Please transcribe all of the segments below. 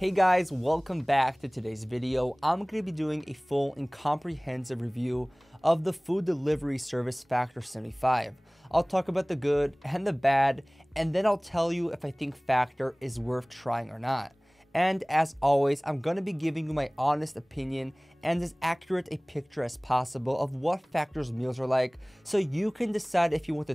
Hey guys, welcome back to today's video. I'm going to be doing a full and comprehensive review of the food delivery service Factor 75. I'll talk about the good and the bad, and then I'll tell you if I think Factor is worth trying or not. And as always, I'm going to be giving you my honest opinion and as accurate a picture as possible of what Factor's meals are like so you can decide if you want to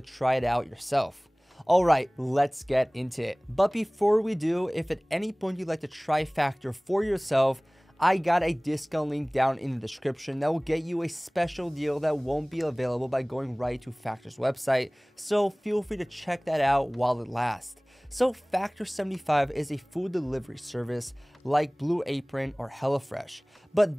try it out yourself. Alright, let's get into it. But before we do, if at any point you'd like to try Factor for yourself, I got a discount link down in the description that will get you a special deal that won't be available by going right to Factor's website, so feel free to check that out while it lasts. So Factor 75 is a food delivery service like Blue Apron or HelloFresh, but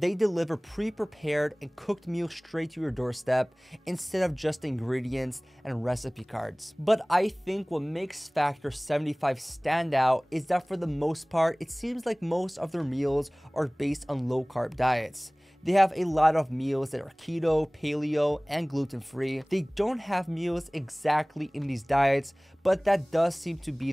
they deliver pre-prepared and cooked meals straight to your doorstep instead of just ingredients and recipe cards. But I think what makes Factor 75 stand out is that for the most part, it seems like most of their meals are based on low carb diets. They have a lot of meals that are keto, paleo, and gluten-free. They don't have meals exactly in these diets, but that does seem to be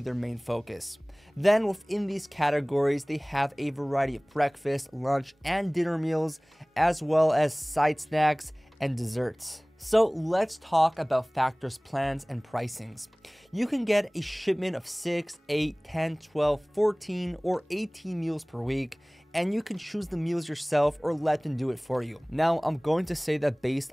their main focus. Then within these categories, they have a variety of breakfast, lunch, and dinner meals, as well as side snacks and desserts. So let's talk about Factor's plans and pricings. You can get a shipment of 6, 8, 10, 12, 14, or 18 meals per week and you can choose the meals yourself or let them do it for you. Now, I'm going to say that based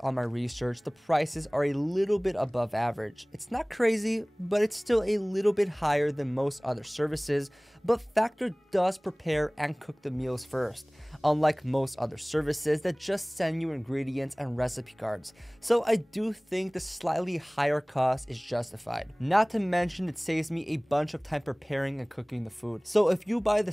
on my research, the prices are a little bit above average. It's not crazy, but it's still a little bit higher than most other services, but Factor does prepare and cook the meals first, unlike most other services that just send you ingredients and recipe cards. So I do think the slightly higher cost is justified. Not to mention it saves me a bunch of time preparing and cooking the food. So if you buy the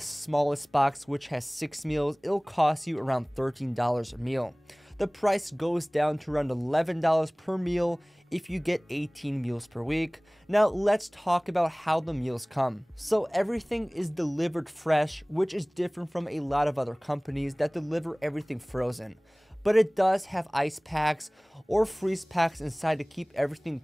smallest box which has 6 meals, it'll cost you around $13 a meal. The price goes down to around $11 per meal if you get 18 meals per week. Now let's talk about how the meals come. So everything is delivered fresh, which is different from a lot of other companies that deliver everything frozen. But it does have ice packs or freeze packs inside to keep everything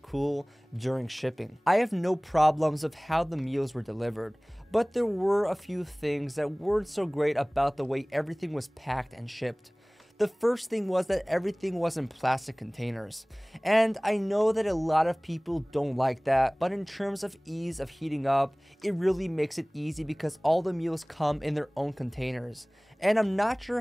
cool during shipping. I have no problems of how the meals were delivered, but there were a few things that weren't so great about the way everything was packed and shipped. The first thing was that everything was in plastic containers. And I know that a lot of people don't like that, but in terms of ease of heating up, it really makes it easy because all the meals come in their own containers. And I'm not sure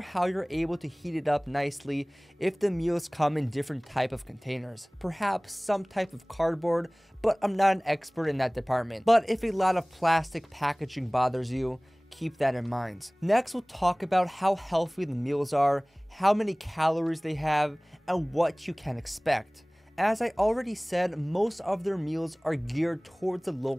how you're able to heat it up nicely if the meals come in different type of containers. Perhaps some type of cardboard, but I'm not an expert in that department. But if a lot of plastic packaging bothers you, keep that in mind. Next, we'll talk about how healthy the meals are, how many calories they have, and what you can expect. As I already said, most of their meals are geared towards the low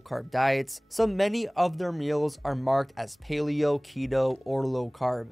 carb diets, so many of their meals are marked as paleo, keto, or low carb.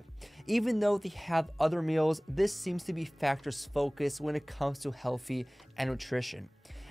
Even though they have other meals, this seems to be Factor's focus when it comes to healthy and nutrition.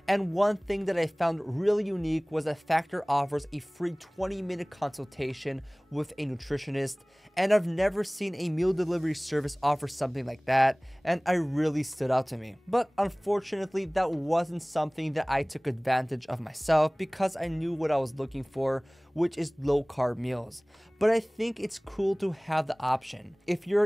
And one thing that I found really unique was that Factor offers a free 20 minute consultation with a nutritionist. And I've never seen a meal delivery service offer something like that, and I really stood out to me. But unfortunately, that wasn't something that I took advantage of myself because I knew what I was looking for, which is low carb meals. But I think it's cool to have the option. If you're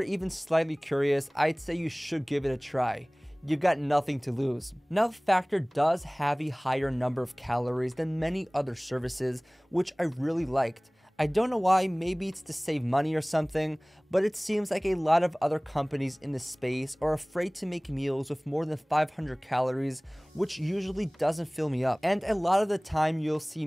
even slightly curious, I'd say you should give it a try you got nothing to lose. Now Factor does have a higher number of calories than many other services, which I really liked. I don't know why, maybe it's to save money or something, but it seems like a lot of other companies in this space are afraid to make meals with more than 500 calories, which usually doesn't fill me up. And a lot of the time you'll see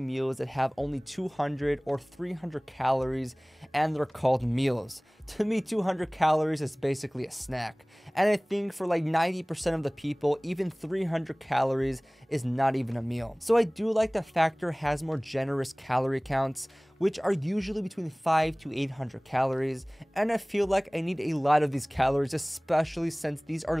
meals that have only 200 or 300 calories and they're called meals. To me, 200 calories is basically a snack. And I think for like 90% of the people, even 300 calories is not even a meal. So I do like the Factor has more generous calorie counts, which are usually between 5 to 800 calories, and I feel like I need a lot of these calories, especially since these are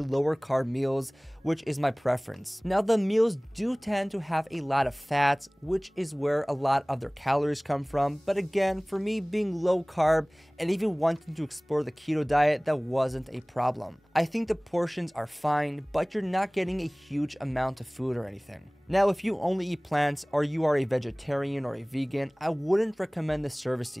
lower carb meals, which is my preference. Now the meals do tend to have a lot of fats, which is where a lot of their calories come from, but again, for me being low carb and even wanting to explore the keto diet, that wasn't a problem. I think the portions are fine, but you're not getting a huge amount of food or anything. Now, if you only eat plants or you are a vegetarian or a vegan, I wouldn't recommend this service to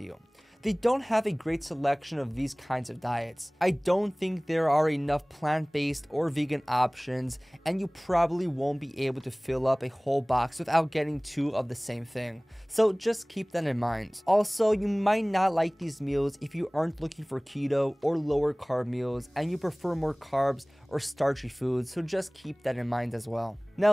you. They don't have a great selection of these kinds of diets. I don't think there are enough plant-based or vegan options, and you probably won't be able to fill up a whole box without getting two of the same thing. So just keep that in mind. Also, you might not like these meals if you aren't looking for keto or lower carb meals and you prefer more carbs or starchy foods, so just keep that in mind as well. Now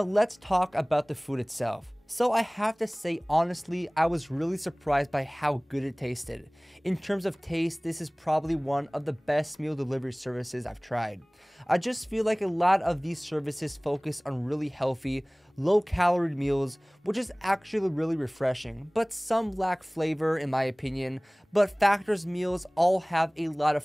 let's talk about the food itself. So I have to say honestly, I was really surprised by how good it tasted. In terms of taste, this is probably one of the best meal delivery services I've tried. I just feel like a lot of these services focus on really healthy, low calorie meals, which is actually really refreshing, but some lack flavor in my opinion, but Factor's meals all have a lot of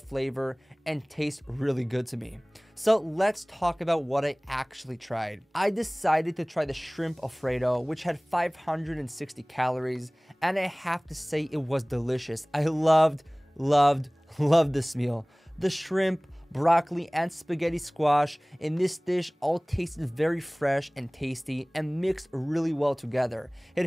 flavor and taste really good to me. So let's talk about what I actually tried. I decided to try the shrimp alfredo, which had 560 calories, and I have to say it was delicious. I loved, loved, loved this meal. The shrimp broccoli, and spaghetti squash in this dish all tasted very fresh and tasty and mixed really well together. It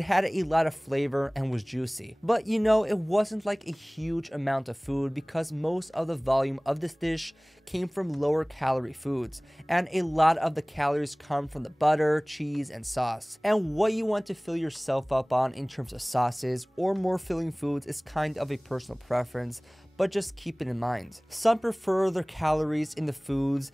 had a lot of flavor and was juicy. But you know, it wasn't like a huge amount of food because most of the volume of this dish came from lower calorie foods, and a lot of the calories come from the butter, cheese, and sauce. And what you want to fill yourself up on in terms of sauces or more filling foods is kind of a personal preference, but just keep it in mind. Some prefer their calories in the foods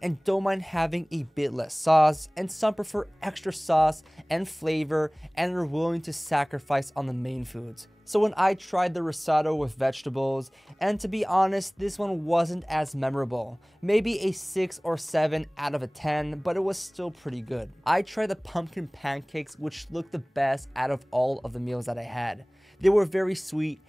and don't mind having a bit less sauce, and some prefer extra sauce and flavor and are willing to sacrifice on the main foods. So when I tried the risotto with vegetables, and to be honest, this one wasn't as memorable. Maybe a 6 or 7 out of a 10, but it was still pretty good. I tried the pumpkin pancakes, which looked the best out of all of the meals that I had. They were very sweet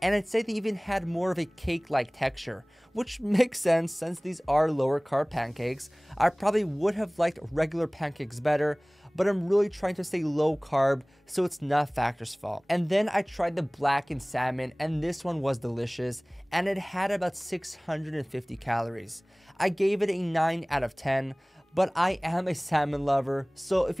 and I'd say they even had more of a cake-like texture, which makes sense since these are lower carb pancakes. I probably would have liked regular pancakes better, but I'm really trying to stay low carb so it's not Factor's fault. And then I tried the blackened salmon and this one was delicious and it had about 650 calories. I gave it a 9 out of 10, but I am a salmon lover, so if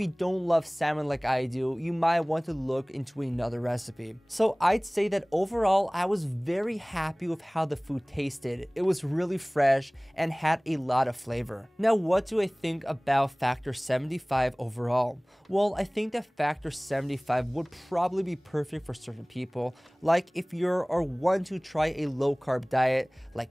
you don't love salmon like I do, you might want to look into another recipe. So I'd say that overall, I was very happy with how the food tasted. It was really fresh and had a lot of flavor. Now, what do I think about Factor 75 overall? Well, I think that Factor 75 would probably be perfect for certain people, like if you're or want to try a low carb diet like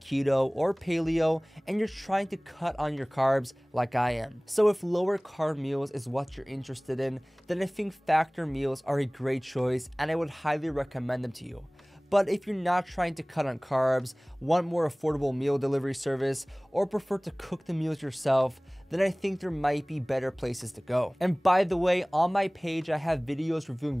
keto or paleo, and you're trying to cut on your carbs like I am. So if lower carb meals is what you're interested in, then I think Factor meals are a great choice and I would highly recommend them to you. But if you're not trying to cut on carbs, want more affordable meal delivery service, or prefer to cook the meals yourself, then I think there might be better places to go. And by the way, on my page, I have videos reviewing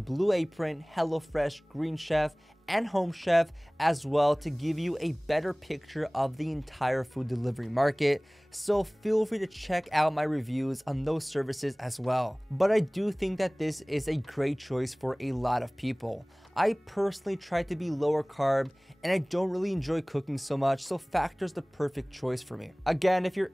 Blue Apron, HelloFresh, Green Chef, and Home Chef as well to give you a better picture of the entire food delivery market. So feel free to check out my reviews on those services as well. But I do think that this is a great choice for a lot of people. I personally try to be lower carb and I don't really enjoy cooking so much, so Factor's the perfect choice for me. Again, if you're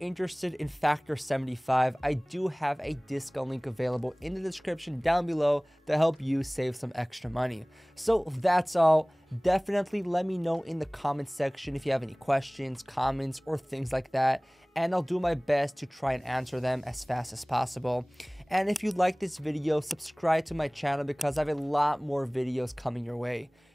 interested in Factor 75, I do have a discount link available in the description down below to help you save some extra money. So that's all. Definitely let me know in the comment section if you have any questions, comments, or things like that, and I'll do my best to try and answer them as fast as possible. And if you like this video, subscribe to my channel because I have a lot more videos coming your way.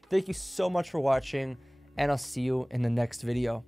Thank you so much for watching, and I'll see you in the next video.